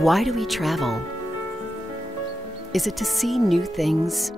Why do we travel? Is it to see new things?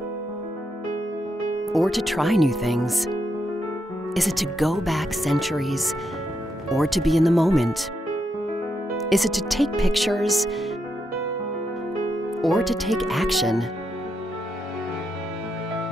Or to try new things? Is it to go back centuries? Or to be in the moment? Is it to take pictures? Or to take action?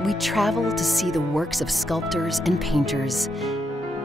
We travel to see the works of sculptors and painters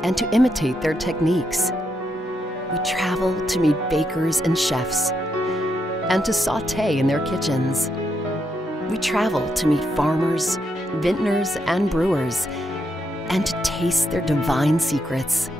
and to imitate their techniques. We travel to meet bakers and chefs and to saute in their kitchens. We travel to meet farmers, vintners, and brewers and to taste their divine secrets.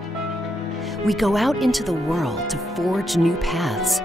We go out into the world to forge new paths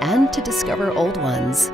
and to discover old ones.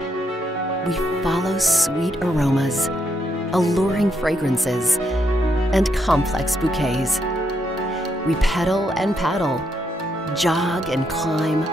We follow sweet aromas, alluring fragrances, and complex bouquets. We pedal and paddle, jog and climb,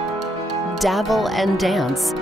dabble and dance,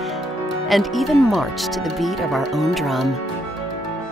and even march to the beat of our own drum.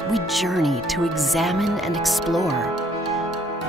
We journey to examine and explore,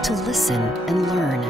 to listen and learn,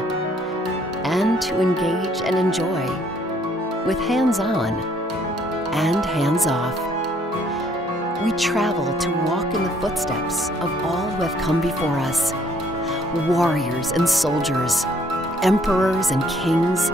and to engage and enjoy, with hands on and hands off. We travel to walk in the footsteps of all who have come before us warriors and soldiers, emperors and kings,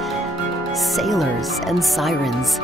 sailors and sirens,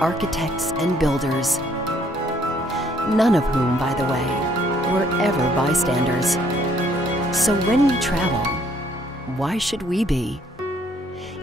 architects and builders, none of whom, by the way, were ever bystanders. So when we travel, why should we be?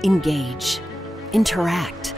Engage, interact,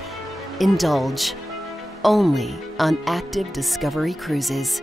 indulge, only on active Discovery Cruises,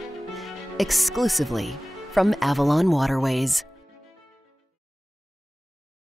exclusively from Avalon Waterways.